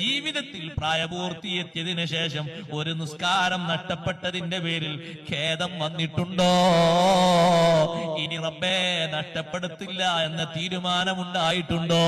ജീവിതത്തിൽ പ്രായപൂർത്തിയെത്തിയതിനു ശേഷം ഒരു നിസ്കാരം നഷ്ടപ്പെട്ടതിന്റെ പേരിൽ ഖേദം വന്നിട്ടുണ്ടോ? ഇനി റബ്ബേ നഷ്ടപ്പെടുത്തില്ല എന്ന തീരുമാനമുണ്ടായിട്ടുണ്ടോ?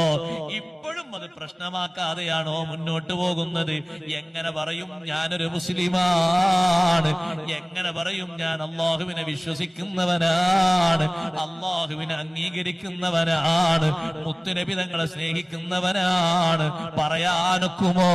ഇപ്പോഴും അത് പ്രശ്നമാക്കാതെയാണോ മുന്നോട്ട് പോകുന്നത്? എങ്ങനെ പറയും ഞാനൊരു മുസ്ലിമാണ്. എങ്ങനെ പറയും ഞാൻ അള്ളാഹുവിനെ വിശ്വസിക്കുന്നവനാണ്. അള്ളാഹുവിനെ അംഗീകരിക്കുന്നവനാണ്. മുത്തുനബിതങ്ങളെ സ്നേഹിക്കുന്നവനാണ്. പറയാനൊക്കുമോ?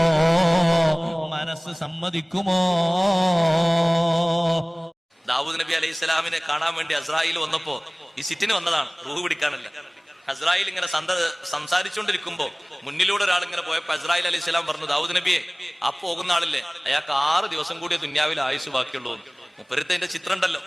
മനസ്സ് സമ്മതിക്കുമോ? ദാവൂദ് നബി അലൈഹി സ്വലാമിനെ കാണാൻ വേണ്ടി അസ്രായിൽ വന്നപ്പോ ഈ സിറ്റിന് വന്നതാണ്. റൂഹ് പിടിക്കാനല്ല. അസ്രായിൽ ഇങ്ങനെ സംസാരിച്ചുകൊണ്ടിരിക്കുമ്പോ മുന്നിലൂടെ ഒരാൾ ഇങ്ങനെ പോയപ്പോ ഹസ്രായിൽ അലി ഇസ്ലാം പറഞ്ഞു ദാവൂദ് നബിയെ ആ പോകുന്ന ആളില്ലേ? അയാൾക്ക് ആറ് ദിവസം കൂടിയ ദുന്യാവിൽ ആയുസ് ബാക്കിയുള്ളൂ. മുപ്പരത്തെ അതിന്റെ ചിത്രം ഉണ്ടല്ലോ.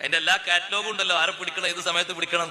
അതിന്റെ എല്ലാ കാറ്റലോഗും ഉണ്ടല്ലോ. ആരെ പിടിക്കണം? ഏത് സമയത്ത് പിടിക്കണം?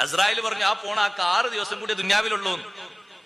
ഹസ്രായിൽ പറഞ്ഞു ആ പോണ ആ ആറ് ദിവസം കൂടിയ ദുന്യാവിലുള്ളൂ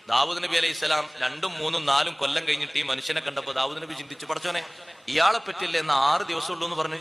ദാവൂദ് നബി അലൈഹി സ്വലാം രണ്ടും മൂന്നും നാലും കൊല്ലം കഴിഞ്ഞിട്ട് ഈ മനുഷ്യനെ കണ്ടപ്പോ ദാവൂദ് നബി ചിന്തിച്ചു പഠിച്ചോനെ ഇയാളെ പറ്റില്ല എന്ന് ആറ് ദിവസം ഉള്ളൂ എന്ന് പറഞ്ഞു?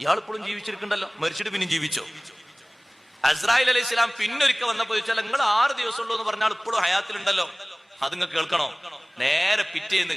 ഇയാൾ ഇപ്പോഴും ജീവിച്ചിരിക്കണ്ടല്ലോ? മരിച്ചിട്ട് പിന്നെ ജീവിച്ചോ? അസ്രായിൽ അലൈഹി സ്വലാം പിന്നൊരിക്കൽ വന്നപ്പോ ചോദിച്ചാൽ നിങ്ങൾ ആറ് ദിവസം ഉള്ളൂ എന്ന് പറഞ്ഞാൽ ഇപ്പോഴും ഹയാത്തിലുണ്ടല്ലോ. അത് നിങ്ങൾ കേൾക്കണോ? നേരെ പിറ്റേന്ന്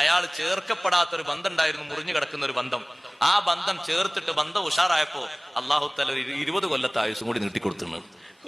അയാൾ ചേർക്കപ്പെടാത്ത ഒരു ബന്ധം ഉണ്ടായിരുന്നു മുറിഞ്ഞു കിടക്കുന്ന ഒരു ബന്ധം. ആ ബന്ധം ചേർത്തിട്ട് ബന്ധം ഉഷാറായപ്പോ അള്ളാഹു തല ഒരു ഇരുപത് കൊല്ലത്തെ ആയുസും കൂടി നീട്ടിക്കൊടുത്തിട്ടുണ്ട്.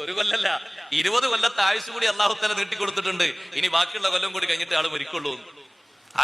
ഒരു കൊല്ലല്ല ഇരുപത് കൊല്ലത്തെ ആയുസ് കൂടി അള്ളാഹു തല നീട്ടിക്കൊടുത്തിട്ടുണ്ട്. ഇനി ബാക്കിയുള്ള കൊല്ലം കൂടി കഴിഞ്ഞിട്ട് ആൾ മരിക്കുള്ളൂ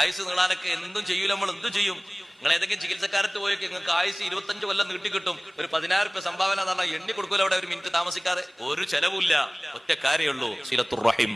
ആയുസ് നീളാനൊക്കെ എന്തും ചെയ്യൂല നമ്മൾ എന്തും ചെയ്യും. നിങ്ങൾ ഏതെങ്കിലും ചികിത്സക്കാരത്ത് പോയൊക്കെ നിങ്ങൾക്ക് ആയുസ് ഇരുപത്തഞ്ച് കൊല്ലം നീട്ടി കിട്ടും. ഒരു പതിനായിരം രൂപ സംഭാവന എന്ന് എണ്ണി കൊടുക്കൂല അവിടെ ഒരു മിനിറ്റ് താമസിക്കാതെ. ഒരു ചെലവില്ല ഒറ്റ കാര്യമുള്ളൂ സിലത്തുർ റഹിം.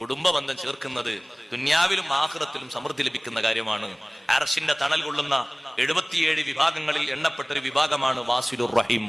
കുടുംബ ബന്ധം ചേർക്കുന്നത് ദുന്യാവിലും ആഹ്റത്തിലും സമൃദ്ധി ലഭിക്കുന്ന കാര്യമാണ്. അർഷിന്റെ തണൽ കൊള്ളുന്ന എഴുപത്തിയേഴ് വിഭാഗങ്ങളിൽ എണ്ണപ്പെട്ട ഒരു വിഭാഗമാണ് വാസിലുർ റഹീം.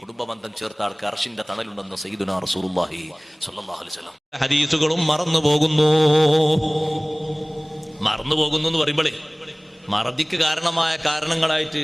കുടുംബ ബന്ധം ചേർത്ത ആൾക്ക് അർഷിന്റെ തണലുണ്ടെന്ന് സയ്യിദുനാ റസൂലുള്ളാഹി സ്വല്ലല്ലാഹു അലൈഹി വസല്ലം. ഹദീസുകളും മറന്നു പോകുന്നു മറന്നു പോകുന്നു എന്ന് പറയുമ്പോഴേ മറതിക്ക് കാരണമായ കാരണങ്ങളായിട്ട്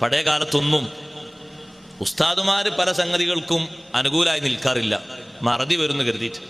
പഴയ കാലത്തൊന്നും ഉസ്താദുമാര് പല സംഗതികൾക്കും അനുകൂലമായി നിൽക്കാറില്ല. മറതി വരുന്നു കരുതിയിട്ട്.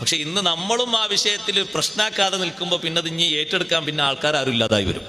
പക്ഷെ ഇന്ന് നമ്മളും ആ വിഷയത്തിൽ പ്രശ്നാക്കാതെ നിൽക്കുമ്പോൾ പിന്നെ അത് ഇനി ഏറ്റെടുക്കാൻ പിന്നെ ആൾക്കാർ ആരും ഇല്ലാതായി വരും.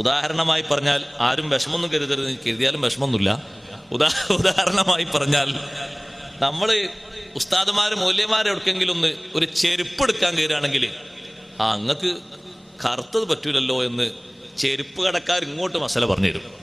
ഉദാഹരണമായി പറഞ്ഞാൽ ആരും വിഷമൊന്നും കരുതരുത് കരുതിയാലും വിഷമമൊന്നുമില്ല ഉദാ ഉദാഹരണമായി പറഞ്ഞാൽ നമ്മൾ ഉസ്താദുമാരും മൂല്യമാരെ എവിടെക്കെങ്കിലും ഒന്ന് ഒരു ചെരുപ്പ് എടുക്കാൻ കയറുകയാണെങ്കിൽ ആ അങ്ങക്ക് കറുത്തത് പറ്റൂലല്ലോ എന്ന് ചെരുപ്പ് കടക്കാർ ഇങ്ങോട്ട് മസല പറഞ്ഞു തരും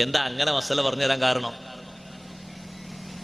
എന്താ അങ്ങനെ മസല പറഞ്ഞു തരാൻ കാരണം?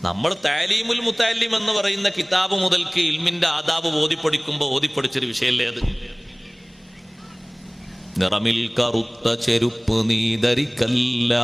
നമ്മൾ താലീമുൽ മുത്താലിം എന്ന് പറയുന്ന കിതാബ് മുതൽക്ക് ഇൽമിന്റെ ആദാബ് ഓതിപ്പടിക്കുമ്പോൾ ഓതിപ്പടിച്ചൊരു വിഷയമല്ലേ അത്? നിറമിൽ കറുത്ത ചെരുപ്പ് നീ ധരിക്കല്ല.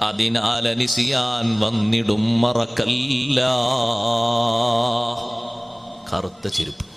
അതിനാലനിസിയാൻ വന്നിടും മറക്കല്ല. കറുത്ത ചെരുപ്പ്.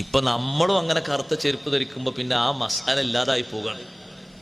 ഇപ്പൊ നമ്മളും അങ്ങനെ കറുത്ത ചെരുപ്പ് ധരിക്കുമ്പോൾ പിന്നെ ആ മസാല ഇല്ലാതായി പോവുകയാണ്.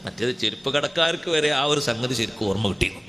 മറ്റേത് ചെരുപ്പ് കടക്കാർക്ക് വരെ ആ ഒരു സംഗതി ശരിക്കും ഓർമ്മ കിട്ടിയിരുന്നു.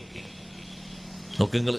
നോക്ക് നിങ്ങൾ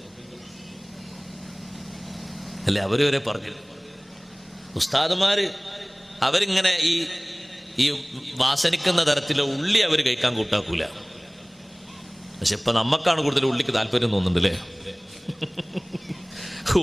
അല്ലെ? അവർ വരെ പറഞ്ഞു ഉസ്താദുമാര് അവരിങ്ങനെ ഈ ഈ വാസനിക്കുന്ന തരത്തിലെ ഉള്ളി അവർ കഴിക്കാൻ കൂട്ടാക്കൂല. പക്ഷെ ഇപ്പൊ നമ്മക്കാണ് കൂടുതൽ ഉള്ളിക്ക് താല്പര്യം തോന്നുന്നുണ്ട് അല്ലേ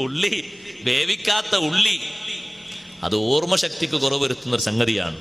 ഉള്ളി വേവിക്കാത്ത ഉള്ളി അത് ഓർമ്മശക്തിക്ക് കുറവ് വരുത്തുന്ന ഒരു സംഗതിയാണ്.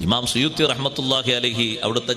ഇമാം സുയുത്തി റഹ്മത്തുല്ലാഹി അലഹി അവിടുത്തെ